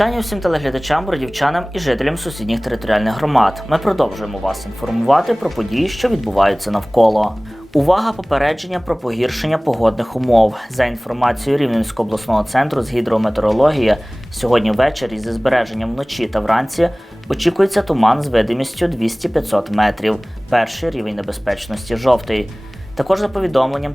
Вітання всім телеглядачам, бродівчанам і жителям сусідніх територіальних громад. Ми продовжуємо вас інформувати про події, що відбуваються навколо. Увага попередження про погіршення погодних умов. За інформацією Рівненського обласного центру з гідрометеорології, сьогодні ввечері зі збереженням вночі та вранці очікується туман з видимістю 200-500 метрів. Перший рівень небезпечності жовтий. Також за повідомленням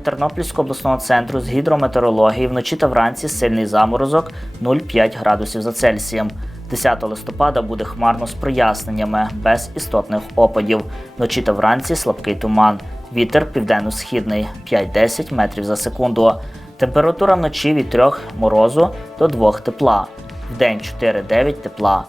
Тернопільського обласного центру з гідрометеорології вночі та вранці сильний заморозок 0,5 градусів за Цельсієм. 10 листопада буде хмарно з проясненнями, без істотних опадів. Вночі та вранці слабкий туман. Вітер південно-східний 5-10 метрів за секунду. Температура вночі від 3 морозу до 2 тепла. Вдень 4-9 тепла.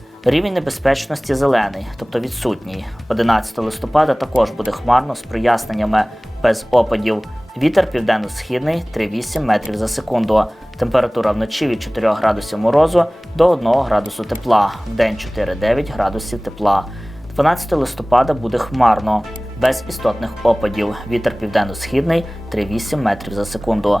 Рівень небезпечності зелений, тобто відсутній. 11 листопада також буде хмарно з проясненнями без опадів. Вітер південно-східний 3,8 метрів за секунду. Температура вночі від 4 градусів морозу до 1 градусу тепла. Вдень 4-9 градусів тепла. 12 листопада буде хмарно, без істотних опадів. Вітер південно-східний 3,8 метрів за секунду.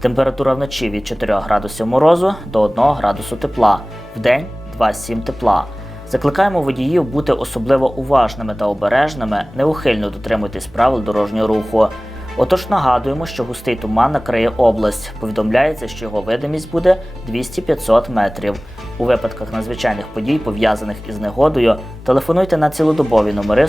Температура вночі від 4 градусів морозу до 1 градусу тепла. Вдень 2,7 тепла. Закликаємо водіїв бути особливо уважними та обережними, неухильно дотримуйтесь правил дорожнього руху. Отож нагадуємо, що густий туман накриє область. Повідомляється, що його видимість буде 200-500 метрів. У випадках надзвичайних подій, пов'язаних із негодою, телефонуйте на цілодобові номери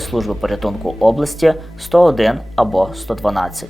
служби порятунку області 101 або 112.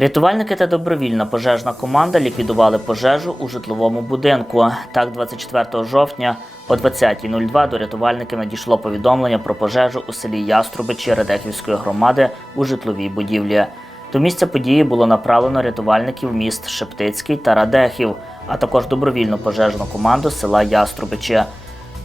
Рятувальники та добровільна пожежна команда ліквідували пожежу у житловому будинку. Так, 24 жовтня о 20.02 до рятувальників надійшло повідомлення про пожежу у селі Яструбичі Радехівської громади у житловій будівлі. До місця події було направлено рятувальників міст Шептицький та Радехів, а також добровільну пожежну команду села Яструбичі.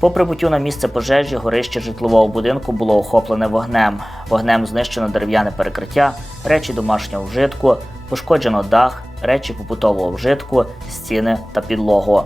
По прибуттю на місце пожежі горище житлового будинку було охоплене вогнем. Вогнем знищено дерев'яне перекриття, речі домашнього вжитку, пошкоджено дах, речі побутового вжитку, стіни та підлогу.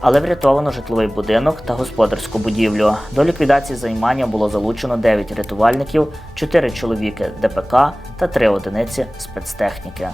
Але врятовано житловий будинок та господарську будівлю. До ліквідації займання було залучено 9 рятувальників, 4 чоловіки ДПК та 3 одиниці спецтехніки.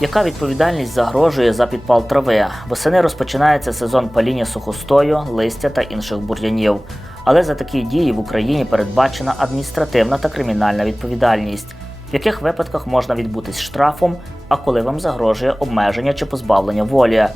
Яка відповідальність загрожує за підпал трави? Восени розпочинається сезон паління сухостою, листя та інших бур'янів. Але за такі дії в Україні передбачена адміністративна та кримінальна відповідальність, в яких випадках можна відбутись штрафом, а коли вам загрожує обмеження чи позбавлення волі.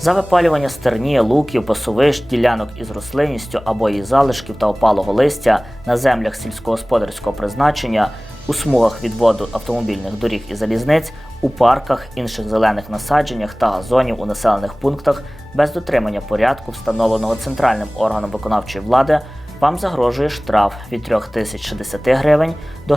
За випалювання стерні, луків, пасовищ, ділянок із рослинністю або її залишків та опалого листя на землях сільськогосподарського призначення, у смугах відводу автомобільних доріг і залізниць, у парках, інших зелених насадженнях та газонів у населених пунктах без дотримання порядку, встановленого центральним органом виконавчої влади, вам загрожує штраф від 3060 гривень до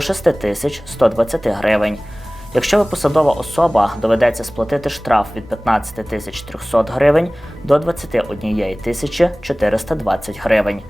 6120 гривень. Якщо ви посадова особа, доведеться сплатити штраф від 15 тисяч 300 гривень до 21 тисячі 420 гривень.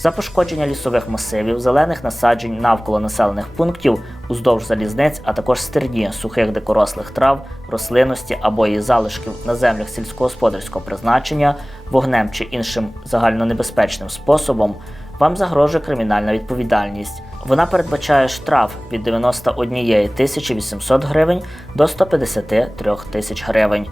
За пошкодження лісових масивів, зелених насаджень навколо населених пунктів, уздовж залізниць, а також стерні сухих дикорослих трав, рослинності або її залишків на землях сільськогосподарського призначення, вогнем чи іншим загальнонебезпечним способом, вам загрожує кримінальна відповідальність. Вона передбачає штраф від 91 тисячі 800 гривень до 153 тисяч гривень,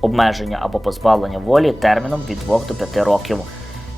обмеження або позбавлення волі терміном від 2 до 5 років.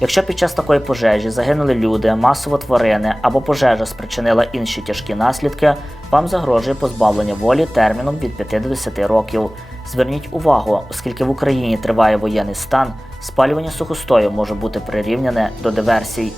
Якщо під час такої пожежі загинули люди, масово тварини або пожежа спричинила інші тяжкі наслідки, вам загрожує позбавлення волі терміном від 5 до 10 років. Зверніть увагу, оскільки в Україні триває воєнний стан, спалювання сухостою може бути прирівняне до диверсій.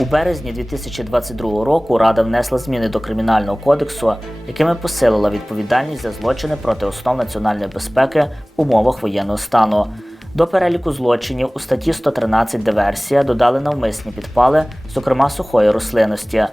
У березні 2022 року Рада внесла зміни до Кримінального кодексу, якими посилила відповідальність за злочини проти основ національної безпеки в умовах воєнного стану. До переліку злочинів у статті 113 диверсія додали навмисні підпали, зокрема сухої рослинності.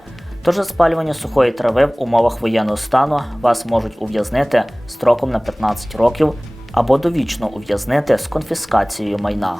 Тож за спалювання сухої трави в умовах воєнного стану вас можуть ув'язнити строком на 15 років або довічно ув'язнити з конфіскацією майна.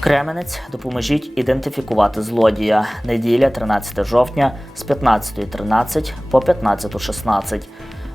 Кременець допоможіть ідентифікувати злодія. Неділя 13 жовтня з 15.13 по 15.16.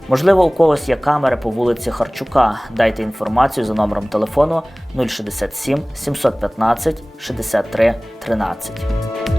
Можливо, у когось є камери по вулиці Харчука. Дайте інформацію за номером телефону 067 715 63 13.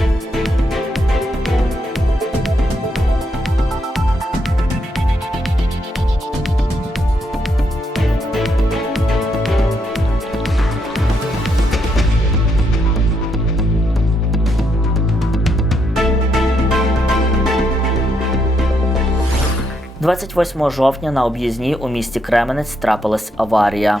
28 жовтня на об'їзній у місті Кременець трапилась аварія.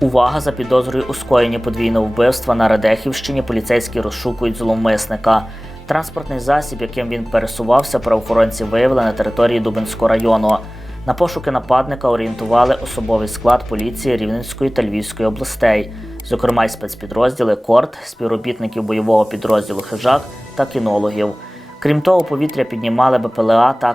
Увага за підозрою у скоєнні подвійного вбивства на Радехівщині. Поліцейські розшукують зловмисника. Транспортний засіб, яким він пересувався, правоохоронці виявили на території Дубинського району. На пошуки нападника орієнтували особовий склад поліції Рівненської та Львівської областей, зокрема й спецпідрозділи КОРД, співробітників бойового підрозділу Хижак та кінологів. Крім того, повітря піднімали БПЛА та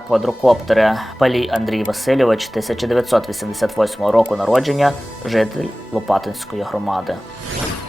квадрокоптери. Палій Андрій Васильович, 1988 року народження, житель Лопатинської громади.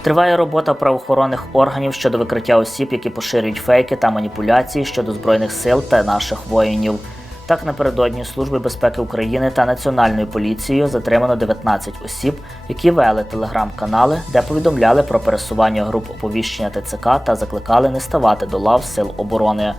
Триває робота правоохоронних органів щодо викриття осіб, які поширюють фейки та маніпуляції щодо збройних сил та наших воїнів. Так, напередодні Служби безпеки України та Національною поліцією затримано 19 осіб, які вели телеграм-канали, де повідомляли про пересування груп оповіщення ТЦК та закликали не ставати до лав сил оборони.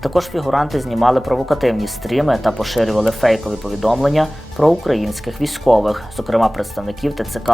Також фігуранти знімали провокативні стріми та поширювали фейкові повідомлення про українських військових, зокрема представників ТЦК.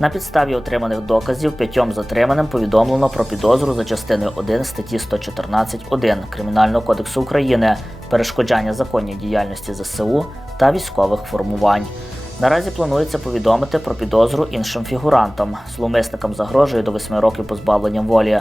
На підставі отриманих доказів п'ятьом затриманим повідомлено про підозру за частиною 1 статті 114.1 Кримінального кодексу України перешкоджання законній діяльності ЗСУ та військових формувань. Наразі планується повідомити про підозру іншим фігурантам. Зловмисникам загрожує до 8 років позбавлення волі.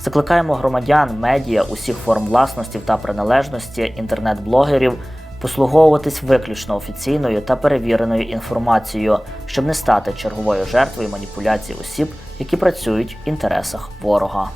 Закликаємо громадян, медіа, усіх форм власності та приналежності, інтернет-блогерів послуговуватись виключно офіційною та перевіреною інформацією, щоб не стати черговою жертвою маніпуляцій осіб, які працюють в інтересах ворога.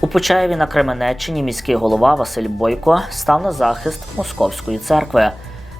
У Почаєві на Кременеччині міський голова Василь Бойко став на захист Московської церкви.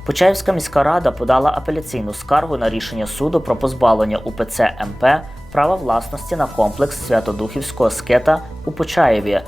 Почаївська міська рада подала апеляційну скаргу на рішення суду про позбавлення УПЦ МП права власності на комплекс Святодухівського скета у Почаєві.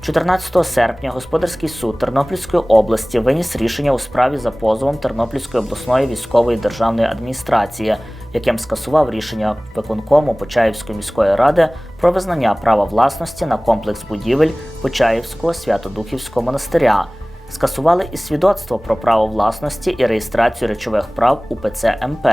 14 серпня господарський суд Тернопільської області виніс рішення у справі за позовом Тернопільської обласної військової державної адміністрації, яким скасував рішення виконкому Почаївської міської ради про визнання права власності на комплекс будівель Почаївського Святодухівського монастиря. Скасували і свідоцтво про право власності і реєстрацію речових прав УПЦ МП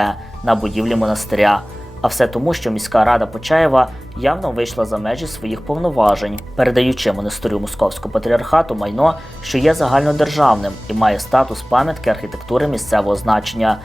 на будівлі монастиря. А все тому, що міська рада Почаєва явно вийшла за межі своїх повноважень, передаючи монастирю Московського патріархату майно, що є загальнодержавним і має статус пам'ятки архітектури місцевого значення.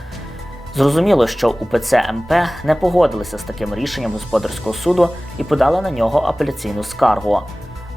Зрозуміло, що УПЦ МП не погодилися з таким рішенням господарського суду і подали на нього апеляційну скаргу.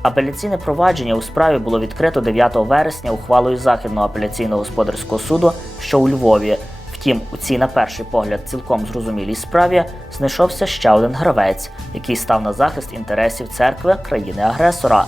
Апеляційне провадження у справі було відкрито 9 вересня ухвалою Західного апеляційного господарського суду, що у Львові. Втім, у цій, на перший погляд, цілком зрозумілій справі знайшовся ще один гравець, який став на захист інтересів церкви країни-агресора.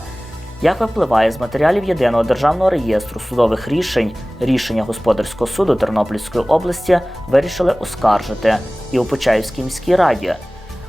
Як випливає з матеріалів єдиного державного реєстру судових рішень, рішення господарського суду Тернопільської області вирішили оскаржити і у Почаївській міській раді.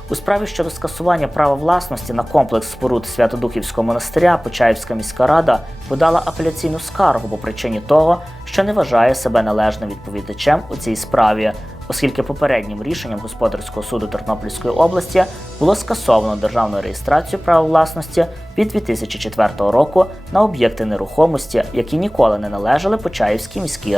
У справі щодо скасування права власності на комплекс споруд Святодухівського монастиря Почаївська міська рада подала апеляційну скаргу по причині того, що не вважає себе належним відповідачем у цій справі, оскільки попереднім рішенням господарського суду Тернопільської області було скасовано державну реєстрацію права власності від 2004 року на об'єкти нерухомості, які ніколи не належали Почаївській міській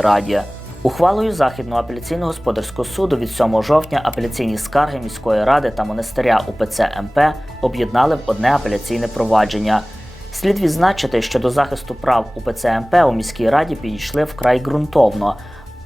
раді. Ухвалою Західного апеляційного господарського суду від 7 жовтня апеляційні скарги міської ради та монастиря УПЦ МП об'єднали в одне апеляційне провадження. Слід відзначити, що до захисту прав УПЦ МП у міській раді підійшли вкрай ґрунтовно.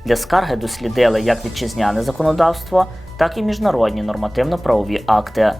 Для скарги дослідили як вітчизняне законодавство, так і міжнародні нормативно-правові акти.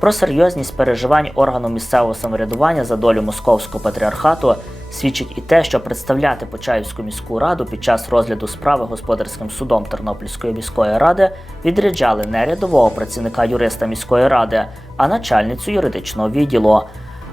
Про серйозність переживань органу місцевого самоврядування за долю московського патріархату свідчить і те, що представляти Почаївську міську раду під час розгляду справи господарським судом Тернопільської міської ради відряджали не рядового працівника юриста міської ради, а начальницю юридичного відділу.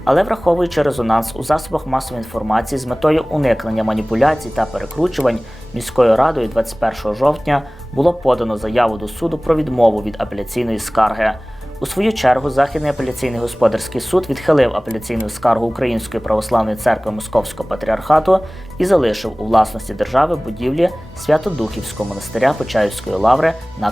Але враховуючи резонанс у засобах масової інформації з метою уникнення маніпуляцій та перекручувань, міською радою 21 жовтня було подано заяву до суду про відмову від апеляційної скарги. У свою чергу Західний апеляційний господарський суд відхилив апеляційну скаргу Української православної церкви Московського патріархату і залишив у власності держави будівлі Свято-Духівського монастиря Почаївської лаври на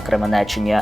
Кременеччині.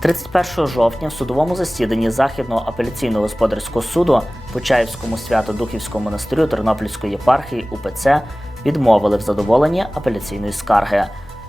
31 жовтня в судовому засіданні Західного апеляційного господарського суду Почаївському свято-Духівському монастирю Тернопільської єпархії УПЦ відмовили в задоволенні апеляційної скарги.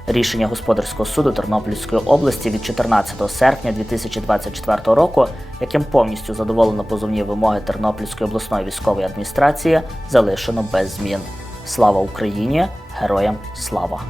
Рішення господарського суду Тернопільської області від 14 серпня 2024 року, яким повністю задоволено позовні вимоги Тернопільської обласної військової адміністрації, залишено без змін. Слава Україні! Героям слава!